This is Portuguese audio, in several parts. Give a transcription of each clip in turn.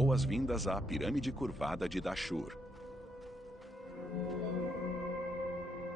Boas-vindas à Pirâmide Curvada de Dashur.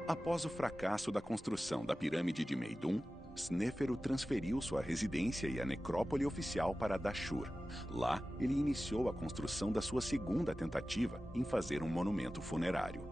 Após o fracasso da construção da pirâmide de Meidum, Snéfero transferiu sua residência e a necrópole oficial para Dashur. Lá, ele iniciou a construção da sua segunda tentativa em fazer um monumento funerário.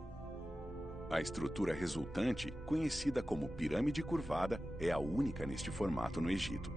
A estrutura resultante, conhecida como pirâmide curvada, é a única neste formato no Egito.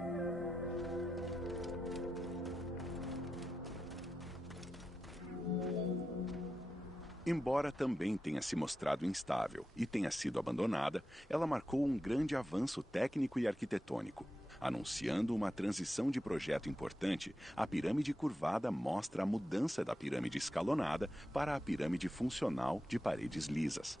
Embora também tenha se mostrado instável e tenha sido abandonada, ela marcou um grande avanço técnico e arquitetônico. Anunciando uma transição de projeto importante, a pirâmide curvada mostra a mudança da pirâmide escalonada para a pirâmide funcional de paredes lisas.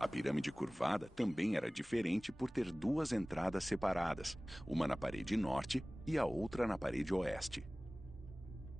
A pirâmide curvada também era diferente por ter duas entradas separadas, uma na parede norte e a outra na parede oeste.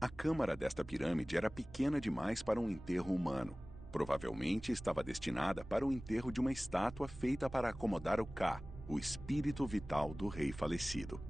A câmara desta pirâmide era pequena demais para um enterro humano. Provavelmente estava destinada para o enterro de uma estátua feita para acomodar o Ka, o espírito vital do rei falecido.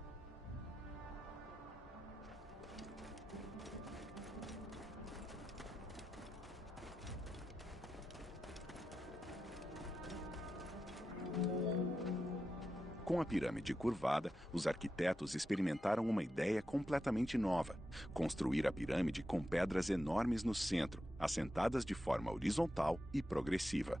Com a pirâmide curvada, os arquitetos experimentaram uma ideia completamente nova: construir a pirâmide com pedras enormes no centro, assentadas de forma horizontal e progressiva.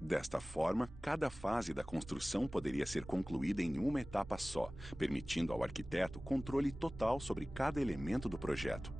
Desta forma, cada fase da construção poderia ser concluída em uma etapa só, permitindo ao arquiteto controle total sobre cada elemento do projeto.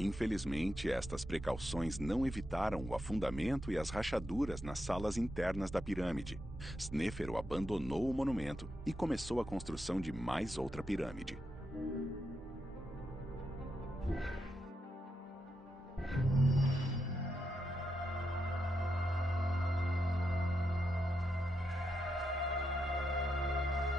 Infelizmente, estas precauções não evitaram o afundamento e as rachaduras nas salas internas da pirâmide. Snéfero abandonou o monumento e começou a construção de mais outra pirâmide.